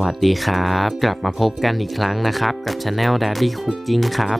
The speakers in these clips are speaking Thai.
วัสดีครับ กลับมาพบกันอีกครั้งนะครับ กับช anel Daddy Cooking ครับ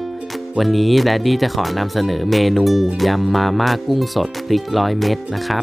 วันนี้ Daddy จะขอนำเสนอเมนูยำมาม่ากุ้งสดพริกร้อยเม็ดนะครับ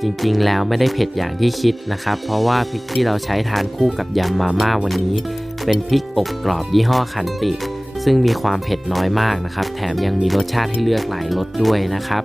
จริงๆ แล้วไม่ได้เผ็ดอย่างที่คิดนะครับ เพราะว่าพริกที่เราใช้ทานคู่กับยำมาม่าวันนี้ เป็นพริกอบกรอบยี่ห้อขันติ ซึ่งมีความเผ็ดน้อยมากนะครับ แถมยังมีรสชาติให้เลือกหลายรสด้วยนะครับ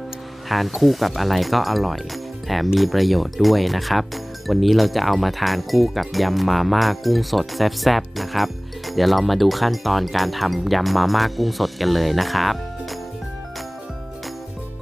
ทานคู่กับอะไรก็อร่อย แถมมีประโยชน์ด้วยนะครับ วันนี้เราจะเอามาทานคู่กับยำมาม่ากุ้งสดแซ่บๆนะครับ เดี๋ยวเรามาดูขั้นตอนการทำยำมาม่ากุ้งสดกันเลยนะครับ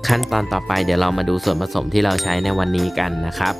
ขั้นตอนต่อไปเดี๋ยวเรามาดูส่วนผสมที่เราใช้ในวันนี้กันนะครับ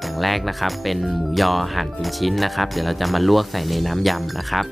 อย่างแรกนะครับเป็นหมูยอหั่นเป็นชิ้นนะครับ เดี๋ยวเราจะมาลวกใส่ในน้ำยำนะครับ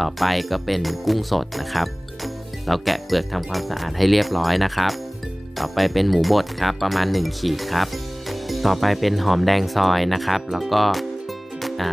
ต่อไปก็เป็นกุ้งสดนะครับ เราแกะเปลือกทำความสะอาดให้เรียบร้อยนะครับ ต่อไปเป็นหมูบดครับประมาณ 1 ขีดครับ ต่อไปเป็นหอมแดงซอยนะครับ แล้วก็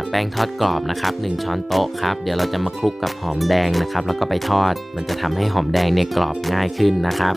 แป้งทอดกรอบนะครับ 1 ช้อนโต๊ะครับ เดี๋ยวเราจะมาคลุกกับหอมแดงนะครับ แล้วก็ไปทอด มันจะทำให้หอมแดงเนี่ยกรอบง่ายขึ้นนะครับ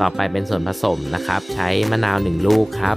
ต่อไปเป็นส่วนผสมนะครับ ใช้มะนาว 1 ลูกครับ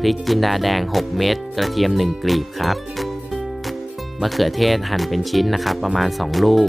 พริกจินดาแดง 6 เม็ด กระเทียม 1 กลีบครับ มะเขือเทศหั่นเป็นชิ้นนะครับ ประมาณ 2 ลูก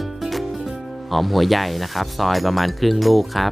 หอมหัวใหญ่นะครับ ซอยประมาณครึ่งลูกครับ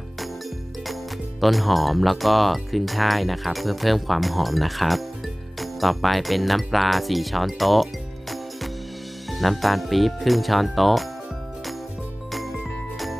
ต้นหอมแล้วก็ขึ้นช่ายนะครับ เพื่อเพิ่มความหอมนะครับ ต่อไปเป็นน้ำปลา 4 ช้อนโต๊ะ น้ำตาลปี๊บครึ่งช้อนโต๊ะ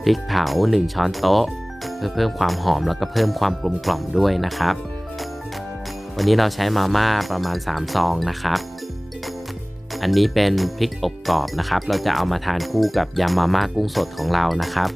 พริกเผา 1 ช้อนโต๊ะ เพื่อเพิ่มความหอมแล้วก็เพิ่มความกลมกล่อมด้วยนะครับ วันนี้เราใช้มาม่าประมาณ 3 ซองนะครับ อันนี้เป็นพริกอบกรอบนะครับ เราจะเอามาทานคู่กับยำมาม่ากุ้งสดของเรานะครับ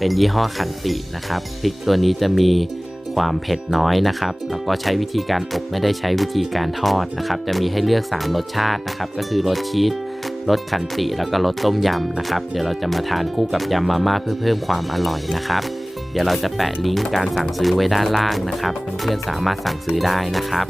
เป็นยี่ห้อขันตินะครับพริกตัวนี้จะมีความเผ็ดน้อยนะครับ แล้วก็ใช้วิธีการอบไม่ได้ใช้วิธีการทอดนะครับ จะมีให้เลือก 3 รสชาตินะครับ ก็คือรสชีสรสขันติแล้วก็รสต้มยำนะครับ เดี๋ยวเราจะมาทานคู่กับยำมาม่าเพื่อเพิ่มความอร่อยนะครับ เดี๋ยวเราจะแปะลิงก์การสั่งซื้อไว้ด้านล่างนะครับ เพื่อนๆสามารถสั่งซื้อได้นะครับ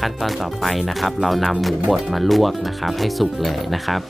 ขั้นตอนต่อไปนะครับ เรานำหมูบดมาลวกนะครับ ให้สุกเลยนะครับ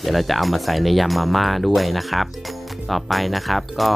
เดี๋ยวเราจะเอามาใส่ในยำมาม่าด้วยนะครับ ต่อไปนะครับก็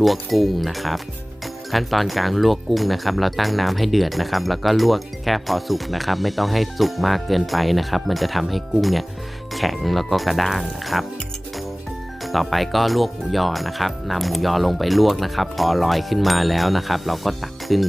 ลวกกุ้งนะครับ ขั้นตอนการลวกกุ้งนะครับ เราตั้งน้ำให้เดือดนะครับ แล้วก็ลวกแค่พอสุกนะครับ ไม่ต้องให้สุกมากเกินไปนะครับ มันจะทำให้กุ้งเนี่ยแข็งแล้วก็กระด้างนะครับต่อไปก็ลวกหมูยอนะครับนำหมูยอลงไปลวกนะครับ พอลอยขึ้นมาแล้วนะครับ เราก็ตักขึ้น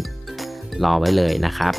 รอไว้เลยนะครับ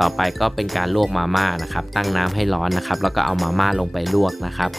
ต่อไปก็เป็นการลวกมาม่านะครับ ตั้งน้ำให้ร้อนนะครับ แล้วก็เอามาม่าลงไปลวกนะครับ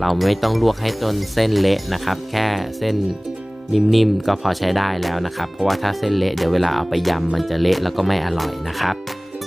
เราไม่ต้องลวกให้จนเส้นเละนะครับ แค่เส้นนิ่มๆก็พอใช้ได้แล้วนะครับ เพราะว่าถ้าเส้นเละเดี๋ยวเวลาเอาไปยำมันจะเละแล้วก็ไม่อร่อยนะครับ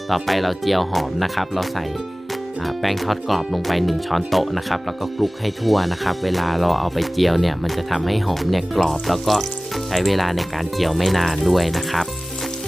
ต่อไปเราเจียวหอมนะครับ เราใส่แป้งทอดกรอบลงไป 1 ช้อนโต๊ะนะครับ แล้วก็คลุกให้ทั่วนะครับ เวลาเราเอาไปเจียวเนี่ยมันจะทำให้หอมเนี่ยกรอบ แล้วก็ใช้เวลาในการเจียวไม่นานด้วยนะครับ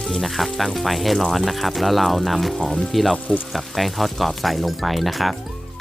นี่นะครับ ตั้งไฟให้ร้อนนะครับ แล้วเรานำหอมที่เราคลุกกับแป้งทอดกรอบใส่ลงไปนะครับ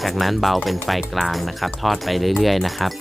จากนั้นเบาเป็นไฟกลางนะครับ ทอดไปเรื่อยๆนะครับ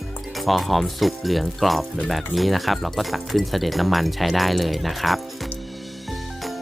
พอหอมสุกเหลืองกรอบแบบนี้นะครับ เราก็ตักขึ้นเสด็จน้ำมันใช้ได้เลยนะครับ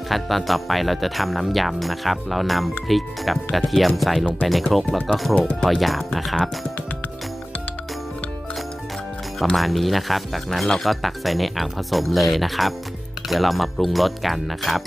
ขั้นตอนต่อไปเราจะทำน้ำยำนะครับ เรานำพริกกับกระเทียมใส่ลงไปในครกแล้วก็โขลกพอหยาบนะครับประมาณนี้นะครับ จากนั้นเราก็ตักใส่ในอ่างผสมเลยนะครับ เดี๋ยวเรามาปรุงรสกันนะครับ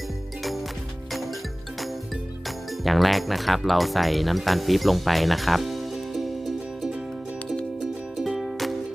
อย่างแรกนะครับ เราใส่น้ำตาลปี๊บลงไปนะครับ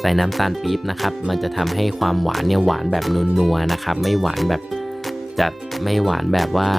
ใส่น้ำตาลปี๊บนะครับ มันจะทำให้ความหวานเนี่ยหวานแบบนัวๆนะครับ ไม่หวานแบบจัดไม่หวานแบบว่า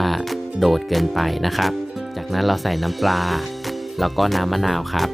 โดดเกินไปนะครับ จากนั้นเราใส่น้ำปลา แล้วก็น้ำมะนาวครับ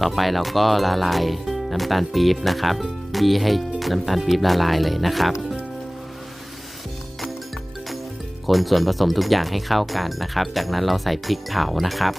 ต่อไปเราก็ละลายน้ำตาลปี๊บนะครับบีให้น้ำตาลปี๊บละลายเลยนะครับ คนส่วนผสมทุกอย่างให้เข้ากันนะครับ จากนั้นเราใส่พริกเผานะครับ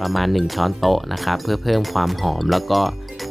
ประมาณ 1 ช้อนโต๊ะนะครับ เพื่อเพิ่มความหอมแล้วก็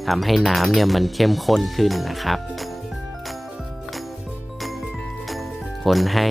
ทำให้น้ำเนี่ยมันเข้มข้นขึ้นนะครับ คนให้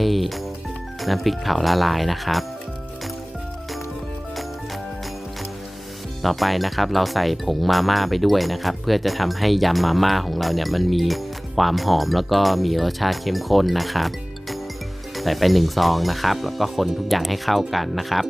น้ำพริกเผาละลายนะครับ ต่อไปนะครับเราใส่ผงมาม่าไปด้วยนะครับ เพื่อจะทำให้ยำมาม่าของเราเนี่ยมันมีความหอมแล้วก็มีรสชาติเข้มข้นนะครับ ใส่ไป1ซองนะครับ แล้วก็คนทุกอย่างให้เข้ากันนะครับ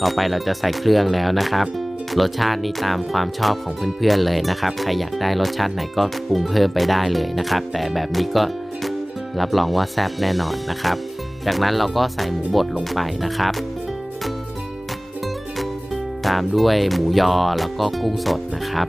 ต่อไปเราจะใส่เครื่องแล้วนะครับ รสชาตินี่ตามความชอบของเพื่อนๆเลยนะครับ ใครอยากได้รสชาติไหนก็ปรุงเพิ่มไปได้เลยนะครับ แต่แบบนี้ก็รับรองว่าแซ่บแน่นอนนะครับ จากนั้นเราก็ใส่หมูบดลงไปนะครับ ตามด้วยหมูยอแล้วก็กุ้งสดนะครับ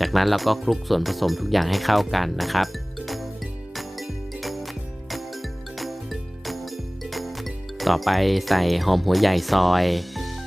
จากนั้นเราก็คลุกส่วนผสมทุกอย่างให้เข้ากันนะครับ ต่อไปใส่หอมหัวใหญ่ซอย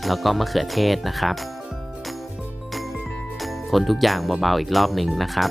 แล้วก็มะเขือเทศนะครับ คนทุกอย่างเบาๆอีกรอบหนึ่งนะครับ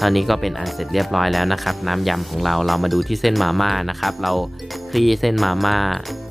ตอนนี้ก็เป็นอันเสร็จเรียบร้อยแล้วนะครับ น้ำยำของเราเรามาดูที่เส้นมาม่านะครับ เราคลี่เส้นมาม่า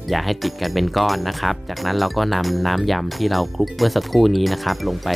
อย่าให้ติดกันเป็นก้อนนะครับ จากนั้นเราก็นำน้ำยำที่เราคลุกเมื่อสักครู่นี้นะครับ ลงไป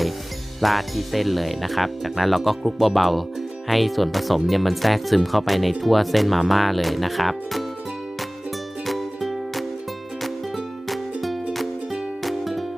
ราดที่เส้นเลยนะครับ จากนั้นเราก็คลุกเบาๆ ให้ส่วนผสมเนี่ยมันแทรกซึมเข้าไปในทั่วเส้นมาม่าเลยนะครับ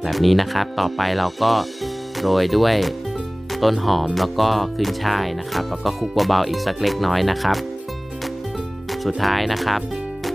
แบบนี้นะครับ ต่อไปเราก็โรยด้วยต้นหอมแล้วก็ขึ้นช่ายนะครับ แล้วก็คลุกเบาๆอีกสักเล็กน้อยนะครับ สุดท้ายนะครับ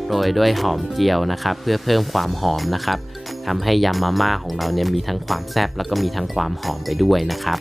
โรยด้วยหอมเจียวนะครับ เพื่อเพิ่มความหอมนะครับทำให้ยำมาม่าของเราเนี่ยมีทั้งความแซ่บแล้วก็มีทั้งความหอมไปด้วยนะครับ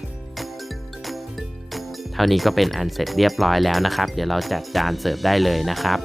ท่านี้ก็เป็นอันเสร็จเรียบร้อยแล้วนะครับ เดี๋ยวเราจัดจานเสิร์ฟได้เลยนะครับ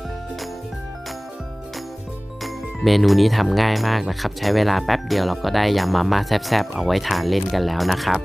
เมนูนี้ทำง่ายมากนะครับ ใช้เวลาแป๊บเดียวเราก็ได้ยำมาม่าแซ่บๆเอาไว้ทานเล่นกันแล้วนะครับ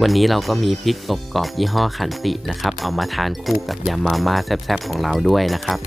วันนี้เราก็มีพริกอบกรอบยี่ห้อขันตินะครับ เอามาทานคู่กับยำมาม่าแซ่บๆของเราด้วยนะครับ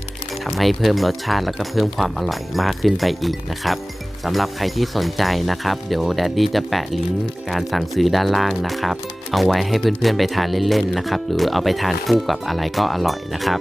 ทำให้เพิ่มรสชาติแล้วก็เพิ่มความอร่อยมากขึ้นไปอีกนะครับ สำหรับใครที่สนใจนะครับ เดี๋ยวแดดดี้จะแปะลิงก์การสั่งซื้อด้านล่างนะครับ เอาไว้ให้เพื่อนๆไปทานเล่นๆนะครับ หรือเอาไปทานคู่กับอะไรก็อร่อยนะครับ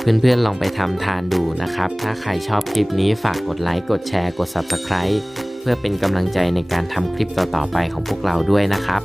เพื่อนๆลองไปทำทานดูนะครับ ถ้าใครชอบคลิปนี้ฝากกดไลค์ กดแชร์ กด Subscribe เพื่อเป็นกำลังใจในการทำคลิปต่อๆไปของพวกเราด้วยนะครับ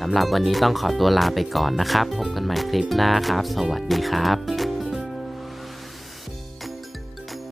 สำหรับวันนี้ต้องขอตัวลาไปก่อนนะครับ พบกันใหม่คลิปหน้าครับ สวัสดีครับ